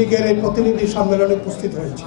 লীগের এই প্রতিনিধি সম্মেলনে উপস্থিত হয়েছে।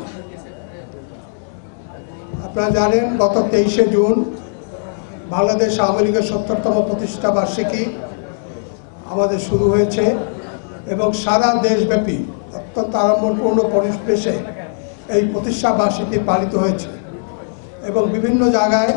আপনারা জানেন, গত তেইশে জুন বাংলাদেশ আওয়ামী লীগের সত্তরতম প্রতিষ্ঠা বার্ষিকী আমাদের শুরু হয়েছে এবং সারা দেশব্যাপী অত্যন্ত আড়ম্বরপূর্ণ পরিবেশে এই প্রতিষ্ঠা বার্ষিকী পালিত হয়েছে এবং বিভিন্ন জায়গায়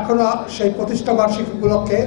এখনও সেই প্রতিষ্ঠা বার্ষিকী উপলক্ষে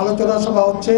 আলোচনা সভা হচ্ছে,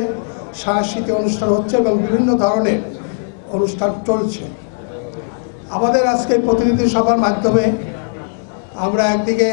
সাংস্কৃতিক অনুষ্ঠান হচ্ছে এবং বিভিন্ন ধরনের অনুষ্ঠান চলছে। আমাদের আজকে প্রতিনিধি সভার মাধ্যমে আমরা একদিকে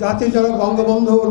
জাতির জনক বঙ্গবন্ধুর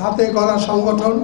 হাতে গড়া সংগঠন,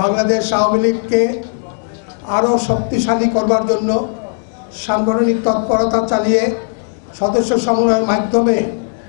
বাংলাদেশ আওয়ামী লীগকে আরও শক্তিশালী করবার জন্য সাংগঠনিক তৎপরতা চালিয়ে সদস্য সংগ্রহের মাধ্যমে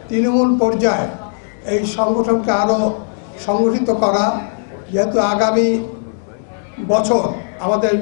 তৃণমূল পর্যায়ে এই সংগঠনকে আরও সংগঠিত করা যেহেতু আগামী বছর আমাদের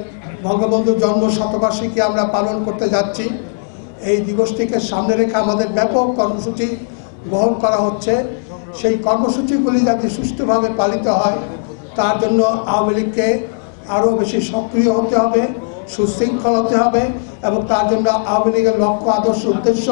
বঙ্গবন্ধুর জন্ম শতবার্ষিকী আমরা পালন করতে যাচ্ছি। এই দিবসটিকে সামনে রেখে আমাদের ব্যাপক কর্মসূচি গ্রহণ করা হচ্ছে। সেই কর্মসূচিগুলি যাতে সুষ্ঠুভাবে পালিত হয়, তার জন্য আওয়ামী লীগকে আরও বেশি সক্রিয় হতে হবে, সুশৃঙ্খল হতে হবে এবং তার জন্য আওয়ামী লীগের লক্ষ্য, আদর্শ, উদ্দেশ্য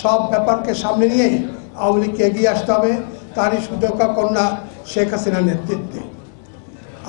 সব ব্যাপারকে সামনে নিয়েই আওয়ামী লীগকে এগিয়ে আসতে হবে। তারই সুযোগ্য কন্যা শেখ হাসিনার নেতৃত্বে।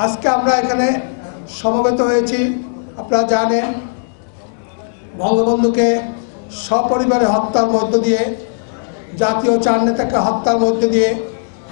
আজকে আমরা এখানে সমবেত হয়েছি। আপনারা জানেন, বঙ্গবন্ধুকে সপরিবারে হত্যার মধ্য দিয়ে, জাতীয় চার নেতাকে হত্যার মধ্য দিয়ে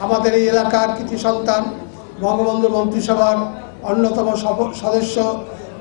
আমাদের এই এলাকার কৃতি সন্তান, বঙ্গবন্ধু মন্ত্রিসভার অন্যতম সদস্য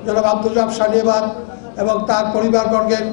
জনাব আব্দুল রাব সানিয়াবাদ এবং তার পরিবারবর্গের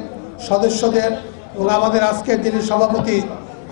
সদস্যদের এবং আমাদের আজকের যিনি সভাপতি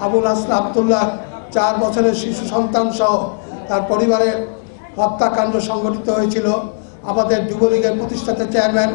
আবুল হাসন আবদুল্লাহ, চার বছরের শিশু সন্তান সহ তার পরিবারের হত্যাকাণ্ড সংঘটিত হয়েছিল। আমাদের যুবলীগের প্রতিষ্ঠাতা চেয়ারম্যান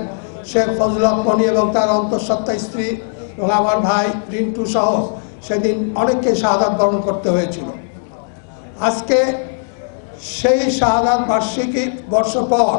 শেখ ফজল মনি এবং তার অন্তঃসত্ত্বা স্ত্রী এবং আমার ভাই রিন্টু সহ সেদিন অনেককে শাহাদাত বরণ করতে হয়েছিল। আজকে সেই শাহাদাত বার্ষিকী বর্ষ পর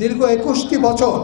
দীর্ঘ একুশটি বছর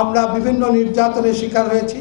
আমরা বিভিন্ন নির্যাতনের শিকার হয়েছি।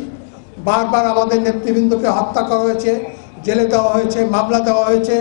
বারবার আমাদের নেতৃবৃন্দকে হত্যা করা হয়েছে, জেলে দেওয়া হয়েছে, মামলা দেওয়া হয়েছে।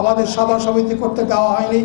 আমাদের সভা সমিতি করতে দেওয়া হয়নি,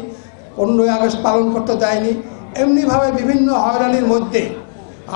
পনেরোই আগস্ট পালন করতে দেয়নি। এমনিভাবে বিভিন্ন হয়রানির মধ্যে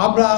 আমরা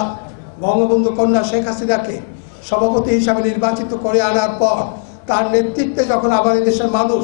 বঙ্গবন্ধু কন্যা শেখ হাসিনাকে সভাপতি হিসাবে নির্বাচিত করে আনার পর তার নেতৃত্বে যখন আবার দেশের মানুষ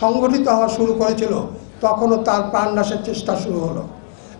সংগঠিত হওয়া শুরু করেছিল, তখনও তার প্রাণনাশের চেষ্টা শুরু হলো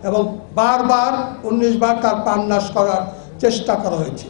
এবং বারবার, উনিশ বার তার প্রাণনাশ করার চেষ্টা করা হয়েছে।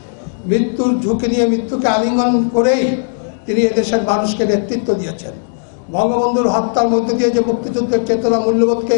মৃত্যুর ঝুঁকি নিয়ে মৃত্যুকে আলিঙ্গন করেই তিনি এদেশের মানুষকে নেতৃত্ব দিয়েছেন। বঙ্গবন্ধুর হত্যার মধ্যে দিয়ে যে মুক্তিযুদ্ধের চেতনা মূল্যবোধকে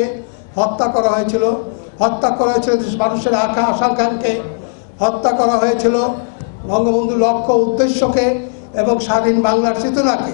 হত্যা করা হয়েছিল। হত্যা করা হয়েছিল মানুষের আশা আকাঙ্ক্ষাকে হত্যা করা হয়েছিল বঙ্গবন্ধুর লক্ষ্য উদ্দেশ্যকে এবং স্বাধীন বাংলার চেতনাকে।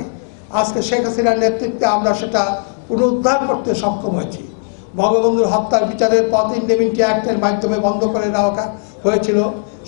আজকে শেখ হাসিনার নেতৃত্বে আমরা সেটা পুনরুদ্ধার করতে সক্ষম হয়েছি। বঙ্গবন্ধুর হত্যার বিচারের পথ ইন্ডেমিনিটি অ্যাক্টের মাধ্যমে বন্ধ করে দেওয়া হয়েছিল।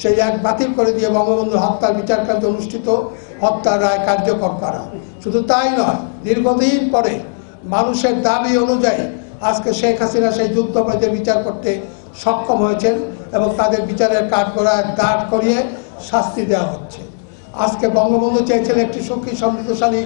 সেই এক বাতিল করে দিয়ে বঙ্গবন্ধুর হত্যার বিচার কার্য অনুষ্ঠিত, হত্যার রায় কার্যকর করা। শুধু তাই নয়, দীর্ঘদিন পরে মানুষের দাবি অনুযায়ী আজকে শেখ হাসিনা সেই যুদ্ধপরাধের বিচার করতে সক্ষম হয়েছেন এবং তাদের বিচারের কাঠগড়ায় দাঁড় করিয়ে শাস্তি দেওয়া হচ্ছে। আজকে বঙ্গবন্ধু চেয়েছেন একটি সুখী, সমৃদ্ধশালী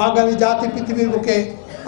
বাঙালি জাতি পৃথিবীর বুকে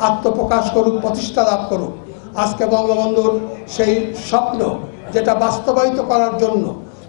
আত্মপ্রকাশ করুক, প্রতিষ্ঠা লাভ করুক। আজকে বঙ্গবন্ধুর সেই স্বপ্ন যেটা বাস্তবায়িত করার জন্য,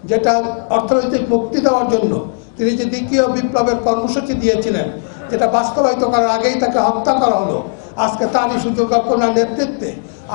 যেটা অর্থনৈতিক মুক্তি দেওয়ার জন্য, তিনি যে দ্বিতীয় বিপ্লবের কর্মসূচি দিয়েছিলেন, যেটা বাস্তবায়িত করার আগেই তাকে হত্যা করা হলো আজকে তারই সুযোগ কল্পনার নেতৃত্বে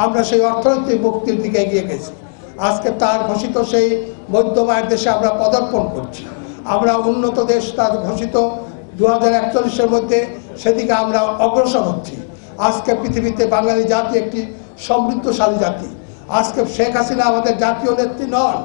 আমরা সেই অর্থনৈতিক মুক্তির দিকে এগিয়ে গেছি। আজকে তার ঘোষিত সেই মধ্যমায়ের দেশে আমরা পদার্পণ করছি। আমরা উন্নত দেশ তার ঘোষিত দু হাজার একচল্লিশের মধ্যে সেদিকে আমরা অগ্রসর হচ্ছি। আজকে পৃথিবীতে বাঙালি জাতি একটি সমৃদ্ধশালী জাতি। আজকে শেখ হাসিনা আমাদের জাতীয় নেত্রী নন।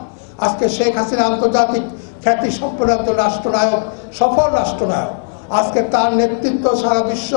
আজকে শেখ হাসিনা আন্তর্জাতিক খ্যাতি সম্পন্ন রাষ্ট্রনায়ক, সফল রাষ্ট্রনায়ক। আজকে তার নেতৃত্ব সারা বিশ্ব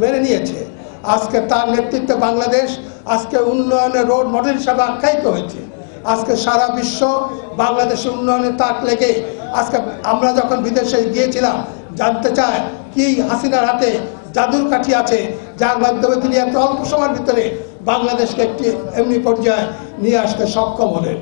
মেনে নিয়েছে। আজকে তার নেতৃত্বে বাংলাদেশ, আজকে উন্নয়নের রোড মডেল হিসাবে আখ্যায়িত হয়েছে। আজকে সারা বিশ্ব বাংলাদেশের উন্নয়নের তাক লেগে আজকে আমরা যখন বিদেশে গিয়েছিলাম, জানতে চায় কি হাসিনার হাতে জাদুর কাঠি আছে, যার মাধ্যমে তিনি এত অল্প সময়ের ভিতরে বাংলাদেশকে একটি এমনি পর্যায়ে নিয়ে আসতে সক্ষম হলেন।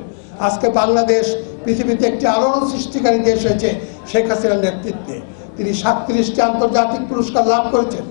আজকে বাংলাদেশ পৃথিবীতে একটি আলোড়ন সৃষ্টিকারী দেশ হয়েছে শেখ হাসিনার নেতৃত্বে। তিনি সাতত্রিশটি আন্তর্জাতিক পুরস্কার লাভ করেছেন।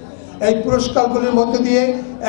এই পুরস্কারগুলির মধ্যে দিয়ে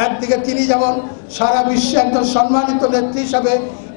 একদিকে তিনি যেমন সারা বিশ্বে একজন সম্মানিত নেত্রী হিসাবে,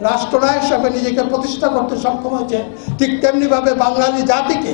রাষ্ট্রনায়ক হিসাবে নিজেকে প্রতিষ্ঠা করতে সক্ষম হয়েছে, ঠিক তেমনিভাবে বাঙালি জাতিকে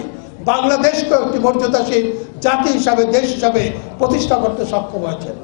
বাংলাদেশকে একটি মর্যাদাশীল জাতি হিসাবে, দেশ হিসাবে প্রতিষ্ঠা করতে সক্ষম হয়েছেন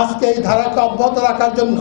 আজকে এই ধারাকে অব্যাহত রাখার জন্য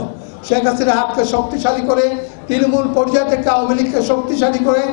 শেখ হাসিনা হাতকে শক্তিশালী করে, তৃণমূল পর্যায় থেকে আওয়ামী লীগকে শক্তিশালী করে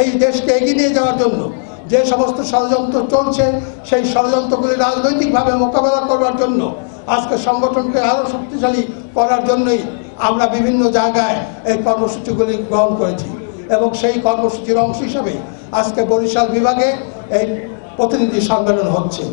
এই দেশকে এগিয়ে নিয়ে যাওয়ার জন্য যে সমস্ত ষড়যন্ত্র চলছে, সেই ষড়যন্ত্রগুলি রাজনৈতিকভাবে মোকাবেলা করবার জন্য, আজকে সংগঠনকে আরও শক্তিশালী করার জন্যই আমরা বিভিন্ন জায়গায় এই কর্মসূচিগুলি গ্রহণ করেছি। এবং সেই কর্মসূচির অংশ হিসাবে আজকে বরিশাল বিভাগে এই প্রতিনিধি সম্মেলন হচ্ছে।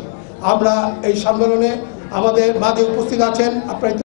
আমরা এই সম্মেলনে আমাদের মাঝে উপস্থিত আছেন, আপনারা